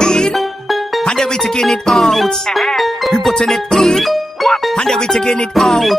In, and then we taking it out. We putting it in, and then we taking it out.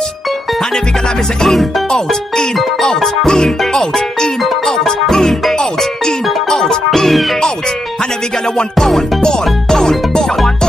And every girl I say in, out, in, out, in, out, in, out, in, out, in, out, in, out. And every girl I want all, all, all, all, all, all,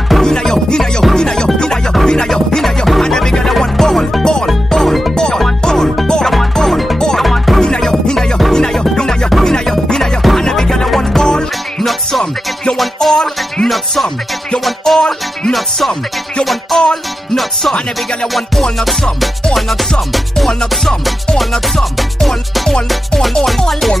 not some. You want all, not some. You want all, not some. And every girl I want all, not some. All, not some. All, not some. All, not some. All, all, all, all, all,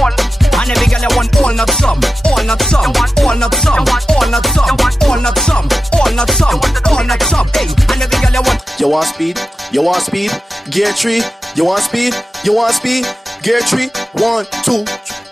all. And every girl I want all, not some. All, not some. All, not some. All, not some. All, not some. All, not some. All, not some. Hey, and every girl I want. You want speed? You want speed? Gear three. You want speed? You want speed? Gear three. One, two.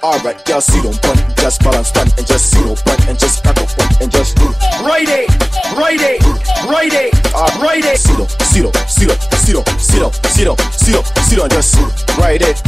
Alright, y'all see don't punt, just balance punt and just see don't punt and just up punt and just do. Right it, right it, right it, right it. See don't, see don't, see don't, see don't, see don't, see don't, see don't, see just write it,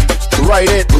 write it.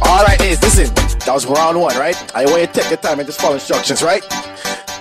Alright, is listen. That was round one, right? I want you to take your time and just follow instructions, right?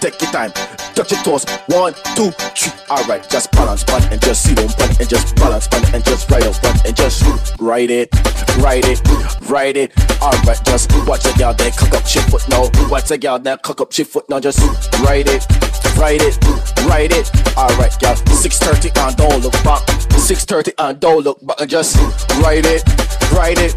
Take your time. Touch your toes. One, two, three. Alright, just balance punt and just see don't punt and just balance punt and just write up punt and just write it, write it, write it. Alright, just watch a girl that cock up she foot now. Watch a girl that cock up she foot now. Just write it, write it, write it. Alright, girl. 6:30 and don't look back. 6:30 and don't look back and just write it, write it,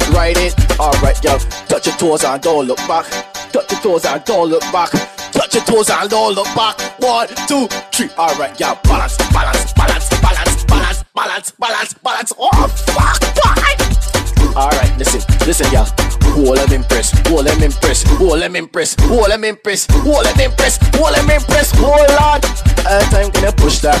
write it. Alright, girl. Touch your toes and don't look back. Touch your toes and don't look back. Touch your toes and don't look back. One, two, three. Alright, yeah. Balance, balance, balance, balance, balance, balance, balance, balance. Oh, fuck, fuck. Alright, listen, listen, yeah. Hold them impress, hold them impress, hold them impress, hold them impress, hold them impress, hold them impress, hold on. Every time gonna push that,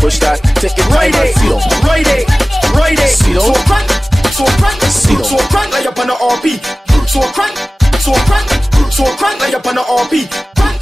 push that. Take it right Right and it, see them. right right it. See So crank, so crank, so crank like up on the RP. So crank, so crank, so crank like up on the RP. Crank,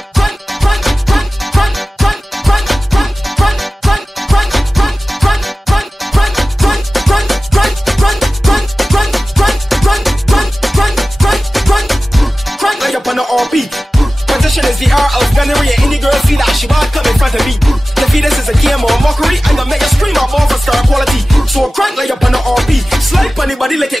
Adi leke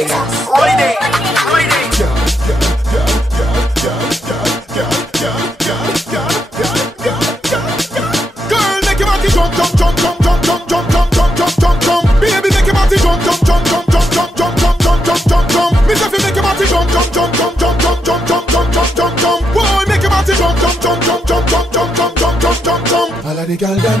gelden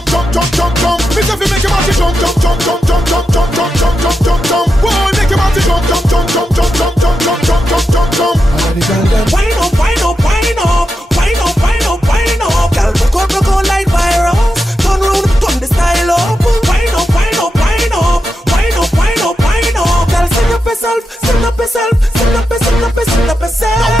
up yourself, send up yourself, send up, up, send up yourself.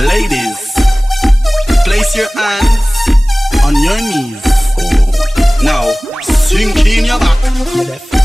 Ladies, place your hands on your knees. Now, sink in your back.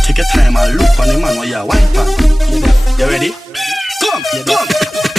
Take your time and look on the man while you're white You ready? come, come.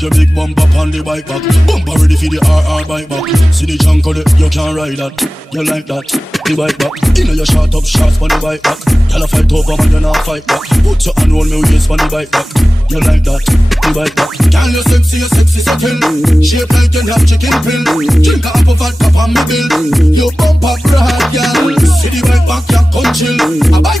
Your big bumper on the bike back. Bumper ready for the RR bike back. See the junk on it, you can't ride that. You like that? The bike back. You know you shot up shots on the bike back. Tell a fight over, man, you not fight back. Put your hand on me waist on the bike back. You like that? The bike back. Girl, you sexy, you sexy settle. Shape like you have chicken pill. Drink a apple vodka on me bill. You bump up broad, girl. See the bike back, you come chill. A bike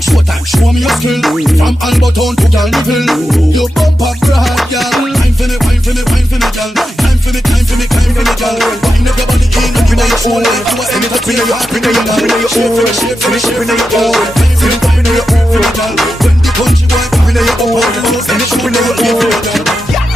show time, show me your skill. From Alberton to Galneville. You bump up broad, girl. Time for me, wine for me, wine for me, girl. Time for me, time for me, time for me, girl. Wine up your body in, up your own are anything, up in your, up in your, up in your own. Shape for me, shape for me, in your own. Feel it up in your own, girl. When the country boy up in your own, and it's up in your own, girl.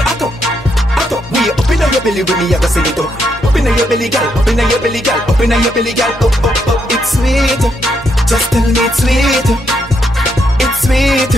Ato, ato, we up in your belly with me, I go sing it up. Up in your belly, girl, up in your belly, girl, up in your belly, girl, up, up, up. It's sweet, just tell me it's sweet. It's sweet,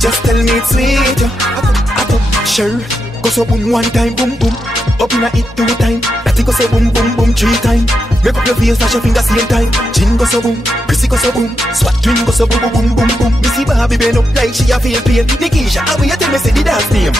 just tell me it's sweet. Ato, ato, sure. Go so boom one time, boom boom. Up in a it two time. That go say boom boom boom three time. Make up your face, flash your finger same time. Chin go so boom, Prissy go so boom. Swat twin go so boom boom boom boom. Missy Barbie bend up like she a feel pain. Nikisha, how you tell me say the dance name?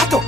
Ato,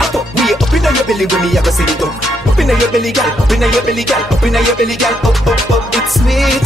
ato, we up in your belly when me I go say it up. Up in your belly, girl. Up in your belly, girl. Up in your belly, girl. Up, up, up. It's sweet.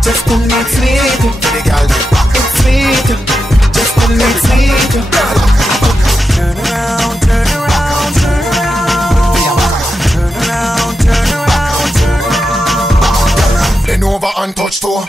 Just me it's sweet. It's sweet. Just me it's sweet. Turn around, turn around, turn around. Turn around, turn around, turn around. Bend over and touch toe.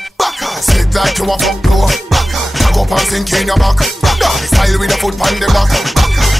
Slip like you a fuck blow. Tag up and sink in your back. Doggy style with a foot on the back.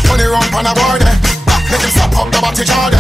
Turn it round on a board. Make him stop up the body jar.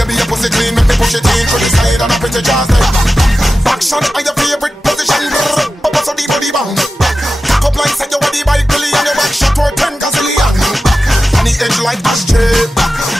Baby, your pussy clean, make me push it in to the side and a. Back shot are your favorite position. Papa so the body bang. Cock up like say you are the bike billion. Your back shot worth ten gazillion. On edge like ashtray.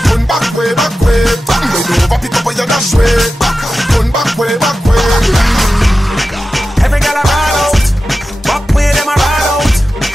Turn back way, back way. Bend over, pick up on your dash way. Turn back way, back way. Every girl a ride out, back way them a ride out,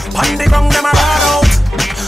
pon the ground them a ride out.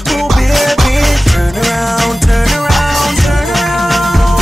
Oh baby, turn around, turn around, turn around,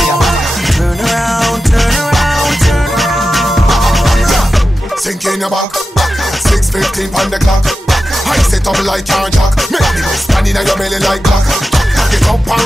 turn around, turn around, turn around. Sink in your back. 6.15 on the clock. I set up like your jack. Make me go stand in your belly like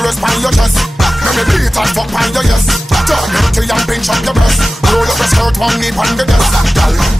rest on your chest. Make me beat and fuck on your yes. Turn empty and pinch up your breast. Roll up your skirt, one knee on the desk.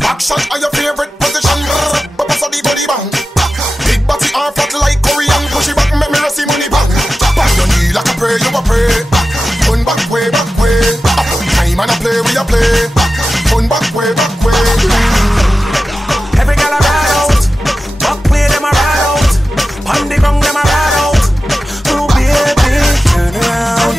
Back shot are your favorite position. But pass the body bang. Big body arm fat like Korean. Push it back, make me rest money bang. On your knee like a prayer, you a pray. Turn back way, back way. Time and a play, we a play.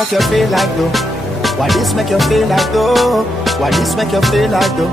Make you feel like though? What this make you feel like though? What this make you feel like though?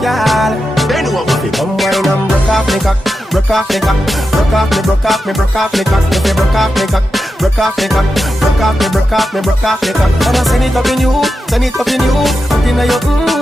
Girl, bend over fi come wine and broke off me cock, broke off me cock, broke off me, broke off me, broke off me cock. If you broke off me cock, broke off me cock, broke off me, broke off me, broke off me cock. And I send it up in you, send it up in you, up in your mmm.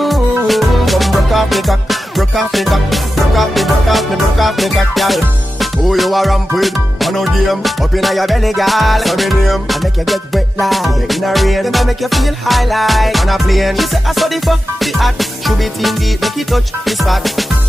Come broke off me cock, broke off me cock, broke off me, broke off me, broke off me cock, girl. Who you a ramp with? On a game, up in your belly, girl. Say me name. I make you get wet like in a rain. Then I make you feel high like on a plane. She say I saw the fuck, the act. Should be team deep, make it touch the spot.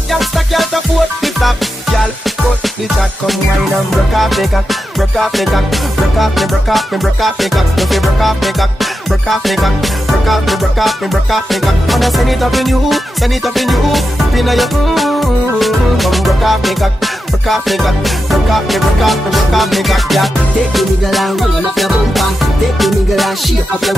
Youngster can't afford the flap. Girl, cut the chat, come wine and broke off the cock, broke off the cock, broke off me, broke off me, broke off the cock. If you broke off the cock, broke off the cock, broke off me, broke off me, broke off the cock. I send it up in you, send it up in you, up in your mmm. Come broke off the cock, broke off the cock, broke off me, broke off me, broke off the cock, yeah. Take the nigga and roll up your bumper. Take the nigga and shape up your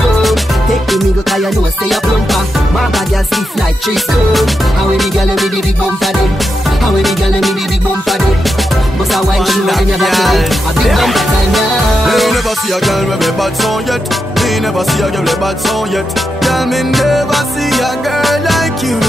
road. Take the nigga cause you know stay a plumper. My bag girl stiff like tree stone. How we the girl with the big bumper them? How we the girl with the big bumper them? Bust a wine she know never get it. A big bumper time Me now. never see a girl with a bad song yet. Me never see a girl with a bad song yet. Girl, me never see a girl like you.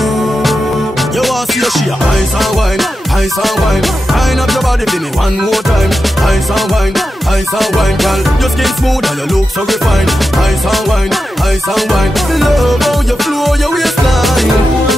You want see she a ice and wine, ice and wine. Wine up your body for me one more time. Ice and wine, ice and wine, girl. Your skin smooth and your look so refined. Ice and wine, ice and wine. Love how you flow your waistline.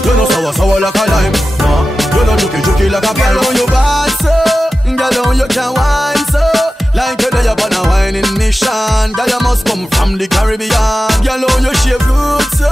You know sour sour like a lime. Nah, you know juky juky like a girl on your bad. Girl on you can wine so. Like you lay up on a whining mission Girl you must come from the Caribbean Girl on you shape good so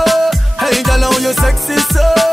Hey girl on you sexy so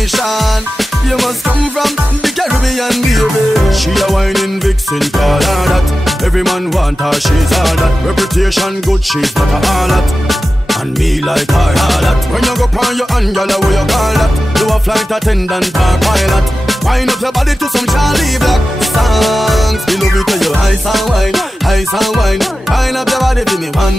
nation. You must come from the Caribbean, baby. She a whining vixen, call her that. Every man want her, she's all that. Reputation good, she's not a harlot. And me like her harlot. When you go on your hand, girl, where you call that? You a flight attendant or pilot. Wind up your body to some Charly Black songs. Me love you till you ice and wine, ice and wine. Wind up your body for me one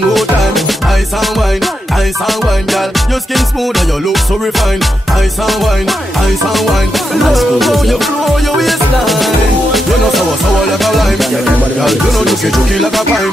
more time. Ice and wine, ice and wine, girl. Your skin smooth and your look so refined. Ice and wine, ice and wine. How you flow your waistline. You know sour sour like a lime, girl. You know juicy juicy like a pine.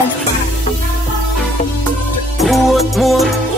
More, more.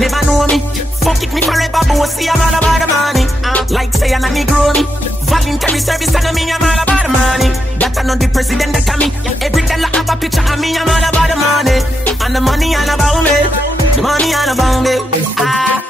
Never know me. Fuck it me forever, bossy. I'm all about the money. Uh, like say I'm a negro me. Voluntary service and me. I'm all about the money. That I know the president that me. Every dollar have a picture of me. I'm all about the money. And the money all about me. The money all about me. Ah,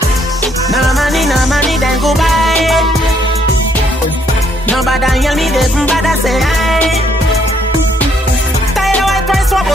no money, no money, then go buy. Nobody hear me, they bother say aye.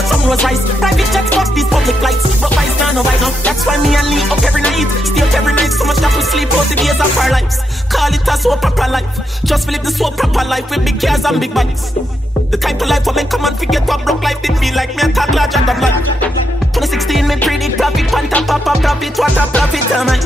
About some rose rice? Private jets, fuck these public lights. But I no right now. That's why me and Lee up every night. Stay up every night, so much that we sleep out the days of our lives. Call it a so proper life. Just live the so proper life with big cars and big bikes. The type of life for me come and forget what broke life did feel like. Me and talk larger than life. 2016, me predict profit, top, pop, profit, what a profit, am I?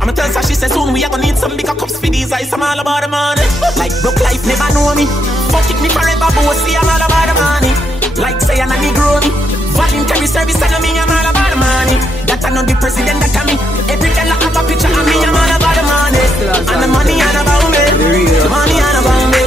I'ma tell her, she said soon we are gonna need some bigger cups for these eyes. I'm all about the money. Like broke life never know me. Fuck it me forever, bossy. I'm all about the money. Like say I'm a negro me. Voluntary service and me, I'm all about the money. That I know the president that me. Every girl I have a picture of me, I'm all about the money. And the money all about eh. me. The money all about me.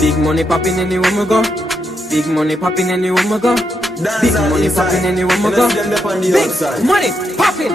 Big money popping anywhere we go. Big money popping anywhere we go. Big money popping anywhere we go. Big money popping.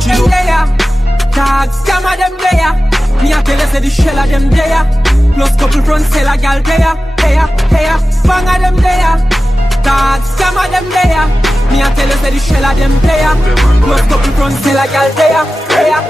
Them there, tag scam of them there. Me a tell you say the shell of them there. Plus couple front seller gal there, there, there. Bang of them there. Tag scam of them there. Me a tell you say the shell of them there. Plus couple front seller gal there, there.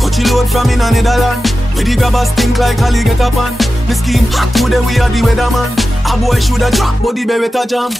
Coachy load from in a Netherland. Where the grabbers think like Holly get up on. The scheme hot today we are the weatherman. A boy shoulda drop, but the beretta jam.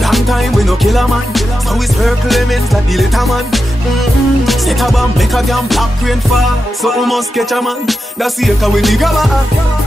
Long time we no kill a man. So it's her Clemens like the little man. Mm-hmm. Set a bomb, make a damn black rain fall. So we must catch a man. That's the echo when the grabber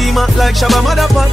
Schema like Shabba Motherfuck.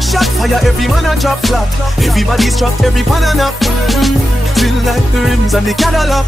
Shot fire, every man a drop flat. Everybody's trapped, every pan a knock. Mm-hmm. Feel like the rims and the Cadillac.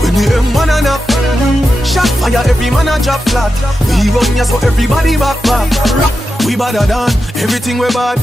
When the M1 a knock. Mm-hmm. Shot fire, every man a drop flat. We run ya so everybody back back. Rock. We badder than everything we bad.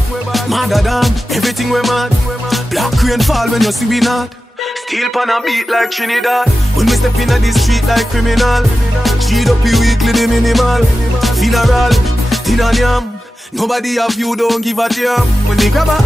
Madder than everything we mad. Black rain fall when you see we not. Steel pan a beat like Trinidad. When we step in the street like criminal. Cheat up you weekly the minimal. Funeral, dinner yam. Nobody have you, don't give a damn. When they grab a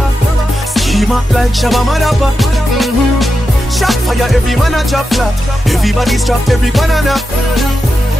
schema like Shabba Madapa. Mm-hmm. Shot fire, every man a drop flat. Everybody's trapped, every banana.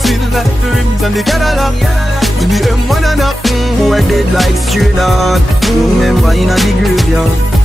Feel like the rims and the Cadillac. When the M1 and up. Boy dead like straight dog. Remember in a the graveyard.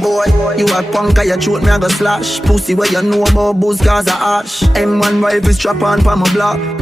Boy, you a punk, I throat me a go slash Pussy where you know about booze cause a ash M1 rifle strap on pa my block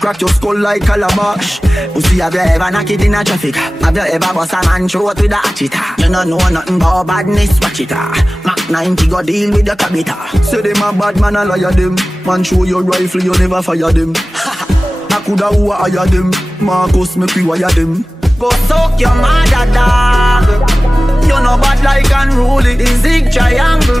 Crack your skull like calabash Pussy have you ever knock it in a traffic? Have you ever bust a man throat with a hatchet You don't know nothing about badness, watch it Mac 90 go deal with your cabita Say them a bad man, I liar them. Man show your rifle, you never fire them. I coulda who hire them. Marcus make we wire them. Go soak your mother dog You know bad like unruly. The zig triangle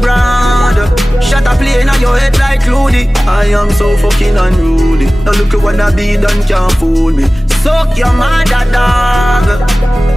brand. Shut a plane on your head like Looney I am so fucking unruly. Now look at what I be done can't fool me. Suck your mother dog.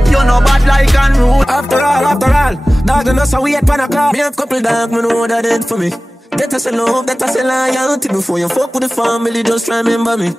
You know bad like unruly. After all, after all Dog and us a wait pan a clock Me have couple dog, me know that dead for me. That I say love, that I say loyalty Before you fuck with the family, just remember me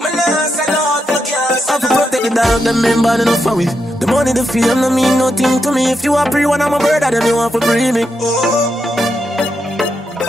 I protect the dog, them member, they not for we. The money, the fame, no mean nothing to me. If you are pre one, I'm a brother, then you want to pre me.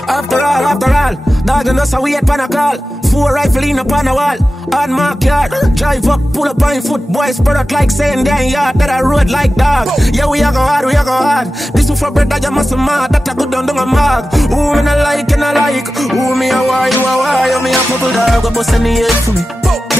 After all, after all, dog and us a wait pan a call. Four rifle in upon a wall, on my yard. Drive up, pull up on foot, boys spread out like saying damn yard. That I road like dog. Yeah, we are go hard, we are go hard. This one for bread that you must mad, that I go down down a mag. Who me not like and I like, who me a why, you a why, you me a couple dog, go bust any head for me.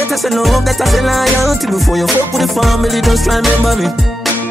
That I say love, that I say loyalty Before you fuck with the family, just remember me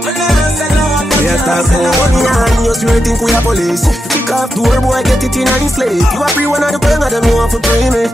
When say love, We are talk about money and you sure think we are police. Kick off door, boy, get it in and sleep. You are free one of the queen of them, you want to pray me.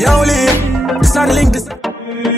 Yo, Lee, this is link. This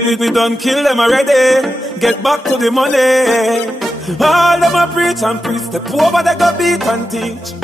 we, we done kill them already. Get back to the money. All them a preach and preach. The poor but they go beat and teach.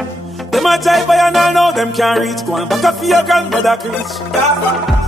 Them a jive by and I know them can't reach. Go and back up for your grandmother preach.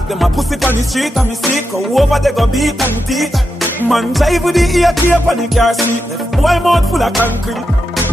Them a pussy on the street and me see go over they go beat and teach. Man jive with the ear tape on the car seat. Left boy mouth full of concrete.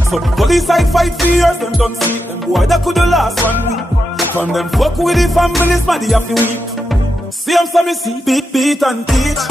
So the police side fight for years, them don't see them boy that could the last one week. From them fuck with the families, man, they have to weep. See them some me see beat, beat and teach.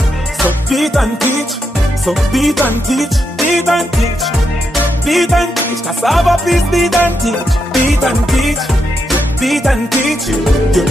So beat and teach. So beat and teach, beat and teach. Beat and teach, cassava please beat and teach. Beat and teach, beat and teach.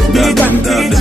Beat and teach.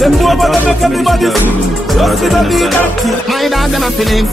Them over them make everybody see. Just with a beat and teach. My dog them a feelings.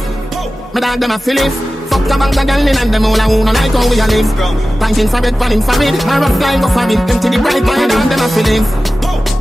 My dog them a feelings. Fuck the bag of girl in and them all a wanna like how we a live. Punching for bed, panning for it. My rough flying go for it. Empty the bright, my dog them a feelings.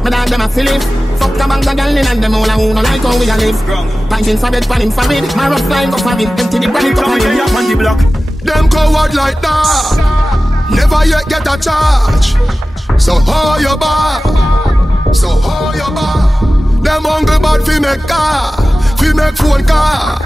My dog them a feelings. Fuck the bag of girl in and them all a wanna like how we a live. Punching for bed, panning for it. My rough flying go for it. Empty the bright, go for it. on the block. Them coward like that. Never yet get a charge. So hold your bar? So hold your bar? Them hungry bad fi make car, fi make phone car.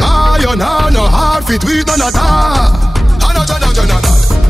Iron hand no hard fit we none at all. Ano jana jana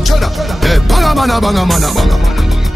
jana. Hey banga mana banga mana banga.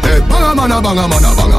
Hey banga mana banga mana banga.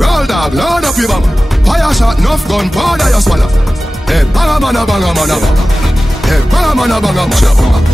Roll dog, load up your bang. Fire shot, enough gun, powder you swallow. Hey banga mana banga mana banga. Hey, banga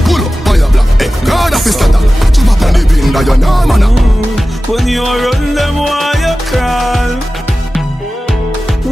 Pull up, Hey, up on the you When you run them, why you crawl?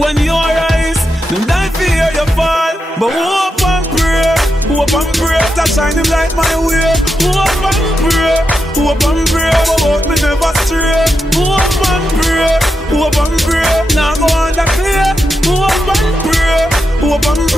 When you rise, them die fear you fall. But hope and pray, hope and pray to shine him light my way. Hope and pray, hope and pray, hope me never stray. Hope and pray, hope and pray, now go on the clear. Hope and pray, hope and pray,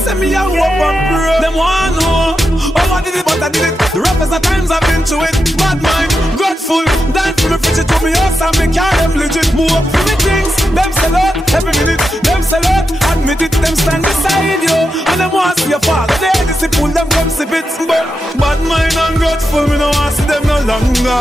send me a hope and pray. Them want know how I did it, but I did it. The roughest of times I've been through it. Bad mind, grateful, dance for me, fridge to me house and me carry them legit. Move up for me things, them sell out every minute. Them sell out, admit it, them stand beside you. And them want to see your father, they disciple them, come sip it. But bad mind and grateful, me no want see them no longer.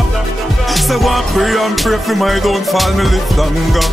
So and pray and pray for my downfall, me live longer.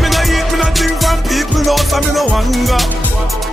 Me no eat, me no think from people, no, so me no hunger.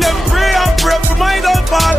Them pray and pray for my downfall.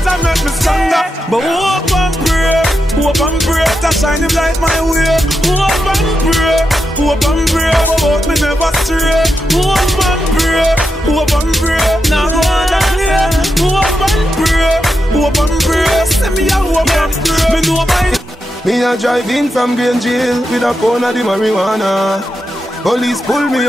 And make me stronger. But hope and pray, hope and pray to shine him light my way. Hope and pray, hope and pray, but me never stray. Hope and pray, hope and pray. Now go on the clear. Hope and pray, hope and pray. Send me a hope and pray. Me know my Me a drive in from Green Jail With a pound of the marijuana Police pull me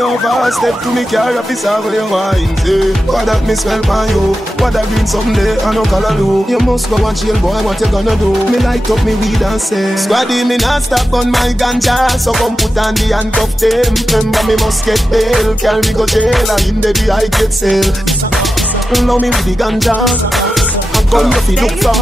over, step to me car, officer, where you wine, say What that me smell by you, what that green someday, I no color do You must go and jail, boy, what you gonna do? Me light up me weed and say Squaddy, me not stop on my ganja, so come put on the handcuff them. Remember me must get bail, carry me go jail, and in the I get sale. Love me with the ganja, I'm gonna fi look for.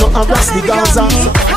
No harass the Gaza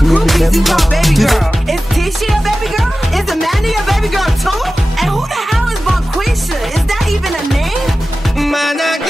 How many of your groupies you call baby girl? Is Tisha a baby girl? Is Amanda a baby girl too? And who the hell is Bonquisha? Is that even a name? Managale. Suckers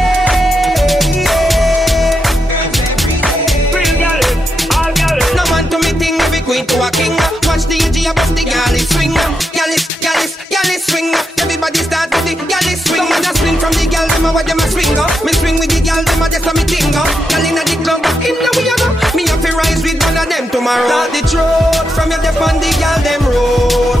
Watch the AG above the galley swing. up. Galley, galley, galley swing. up. Everybody start with the galley swing. Man a swing from the gal, them a what them a swing. up. Me swing with the gal, them a just a me thing. up. Gal inna the club, but in the we a go. Me have to rise with one of them tomorrow. Start the truth from your dep on the gal them road.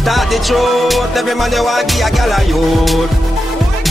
Start the truth, every man you want be a gal a youth.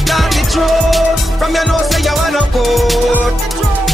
Start the truth from your nose say you wanna code.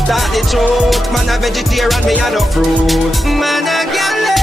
Start the truth, man a vegetarian, me a no fruit. Man a gal.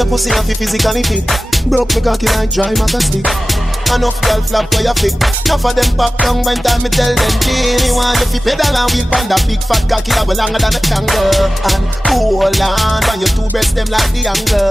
Your pussy have physically fit. Broke me cocky like dry maca stick. Enough girl flap where your feet. Enough of them pop down when time me tell them Genie want you fi pedal and wheel pan that big fat cocky double longer than a kangaroo and cool on when your two breasts them like the angle.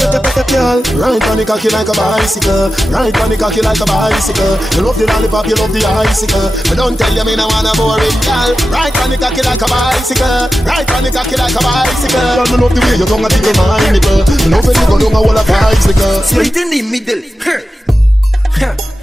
Right on the cocky like a bicycle. Right on the cocky like a bicycle. You love the lollipop, you love the icicle. But don't tell you me no wanna boring girl. Right on the cocky like a bicycle. Right on the cocky like a bicycle. Girl, me love the way your tongue a tickle my nipple. Me love when you go down a wall of bicycle. Split in the middle. Huh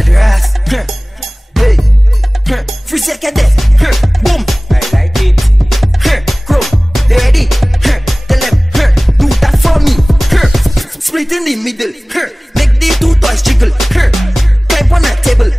address. Hey, free circuit death. Boom, I like it. Grow, ready. Tell them, do that for me. Split in the middle. Make the two toys jiggle. Climb on a table.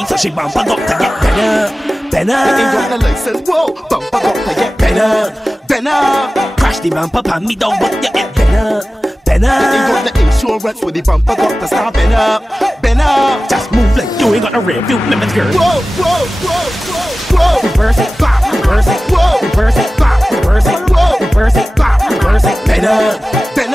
me, so she bump got to get better, better. And Rihanna says, whoa, bump got to get better, better. Crash the bump up on me, don't want you get better been up. You got the insurance with the bumper, got the star been up, been up. Just move like you ain't got no rear view limits, girl. Whoa, whoa, whoa, whoa, whoa. Reverse it, bop, reverse it, whoa. Reverse it, bop, reverse it, whoa. Reverse it, bop, reverse it, been up, been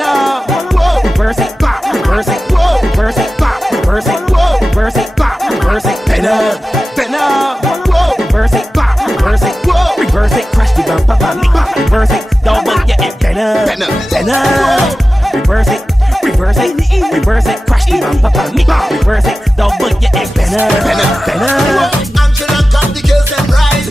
up, whoa. Reverse it, bop, reverse it, whoa. Reverse it, bop, reverse it, whoa. Reverse it, bop reverse it, bend up, bend up, whoa, reverse it, pop, reverse it, whoa, reverse it, crush the bump, bop, pop. reverse it, double, your and bend up, bend up, bend up, reverse it, reverse it, reverse it, crush the bump, me, pop, reverse it, double, yeah, and bend up, bend up, bend. Angela got the girls and rise,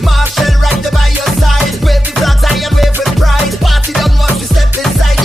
Marshall right there by your side, wave the flags, I am with pride, party don't watch you step inside.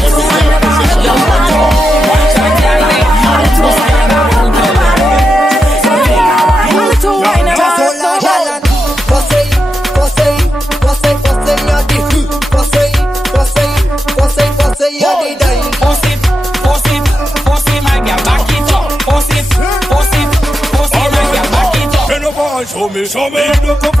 me. Show me. Show me.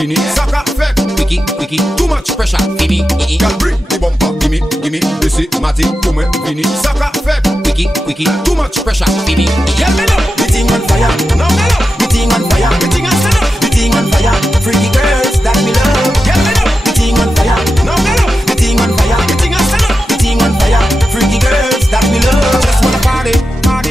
vini Saka fek. Wiki, wiki. Too much pressure. Vini, i, i. Gal bring the bumper. Gimme, gimme. Desi, mati, koumen, vini Saka fek. Wiki, wiki. Too much pressure. Vini, i, i Yel me nou